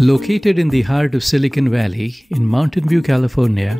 Located in the heart of Silicon Valley in Mountain View, California,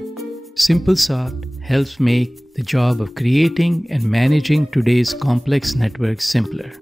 SimpleSoft helps make the job of creating and managing today's complex networks simpler.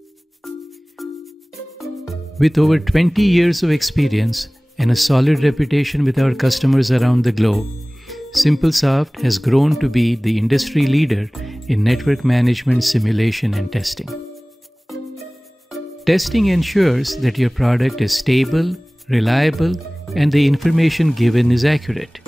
With over 20 years of experience and a solid reputation with our customers around the globe, SimpleSoft has grown to be the industry leader in network management simulation and testing. Testing ensures that your product is stable, reliable, and the information given is accurate.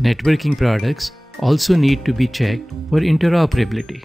Networking products also need to be checked for interoperability.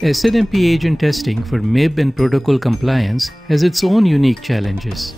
SNMP agent testing for MIB and protocol compliance has its own unique challenges.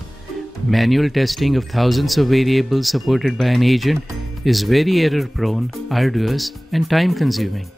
Manual testing of thousands of variables supported by an agent is very error prone, arduous, and time consuming.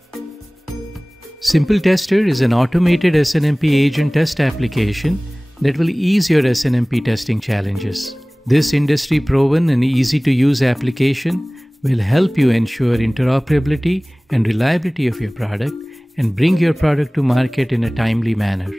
Simple Tester is an automated SNMP agent test application that will ease your SNMP testing challenges. This industry proven and easy to use application will help you ensure interoperability and reliability of your product and bring your product to market in a timely manner.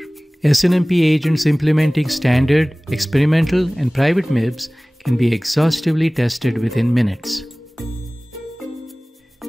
SNMP agents implementing standard, experimental, and private MIBs can be exhaustively tested within minutes.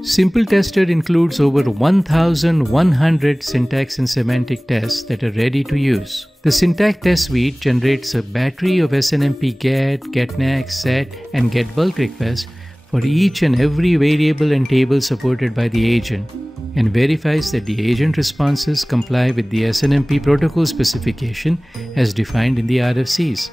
Simple Tester includes over 1,100 syntax and semantic tests that are ready to use. The syntax test suite generates a battery of SNMP get, getNext, set, and getBulk requests for each and every variable and table supported by the agent and verifies that the agent responses comply with the SNMP protocol specification as defined in the RFCs.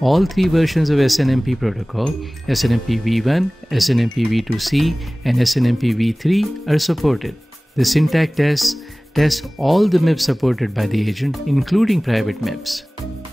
All three versions of SNMP protocol, SNMP v1, SNMP v2c, and SNMP v3 are supported. The syntax test all the MIBs supported by the agent, including private MIBs.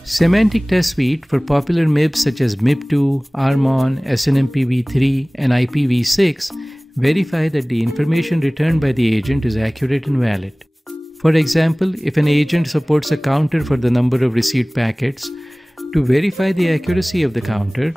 Semantic Test Suite for popular MIBs such as MIB2, RMON, SNMP v3, and IPv6 verify that the information returned by the agent is accurate and valid. For example, if an agent supports a counter for the number of received packets, to verify the accuracy of the counter,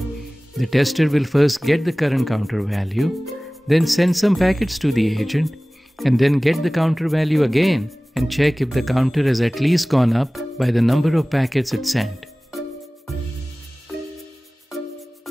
the tester will first get the current counter value, then send some packets to the agent, and then get the counter value again and check if the counter has at least gone up by the number of packets it sent.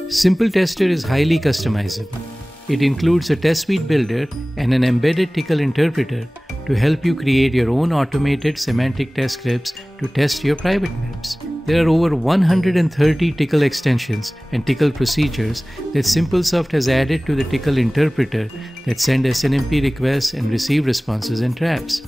Simple Tester is highly customizable. It includes a test suite builder and an embedded Tcl interpreter to help you create your own automated semantic test scripts to test your private MIBs. There are over 130 Tcl extensions and Tcl procedures that SimpleSoft has added to the Tcl interpreter that send SNMP requests and receive responses and traps.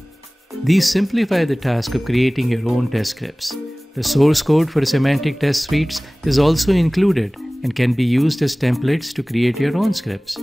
These simplify the task of creating your own test scripts. The source code for semantic test suites is also included and can be used as templates to create your own scripts.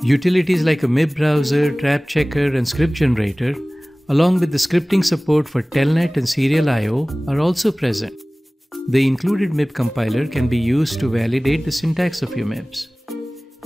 Utilities like a MIB browser, trap checker, and script generator along with the scripting support for Telnet and Serial I.O. are also present. The included MIB compiler can be used to validate the syntax of your MIBs.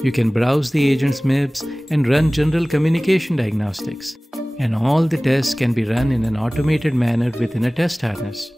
You can browse the agent's MIBs and run general communication diagnostics, and all the tests can be run in an automated manner within a test harness.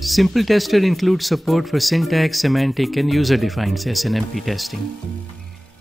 Simple Tester includes support for syntax, semantic, and user-defined SNMP testing.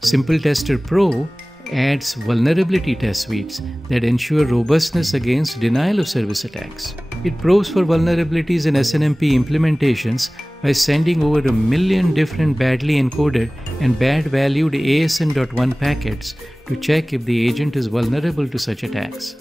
Simple Tester Pro adds vulnerability test suites that ensure robustness against denial of service attacks. It probes for vulnerabilities in SNMP implementations by sending over a million different badly encoded and bad valued ASN.1 packets to check if the agent is vulnerable to such attacks.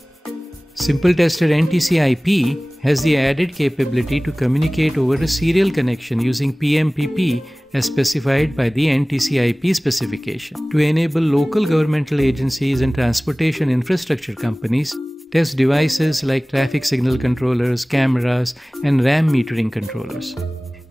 Simple Tester NTCIP has the added capability to communicate over a serial connection using PMPP as specified by the NTCIP specification to enable local governmental agencies and transportation infrastructure companies test devices like traffic signal controllers, cameras, and ramp metering controllers.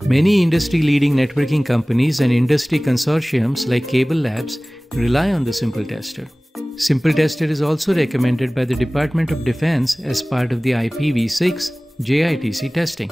Many industry leading networking companies and industry consortiums like CableLabs rely on the Simple Tester. Simple Tester is also recommended by the Department of Defense as part of the IPv6 JITC testing.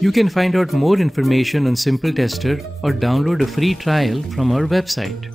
You can find out more information on Simple Tester or download a free trial from our website.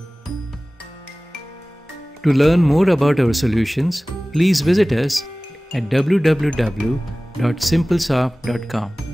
To learn more about our solutions, please visit us at www.simplesoft.com.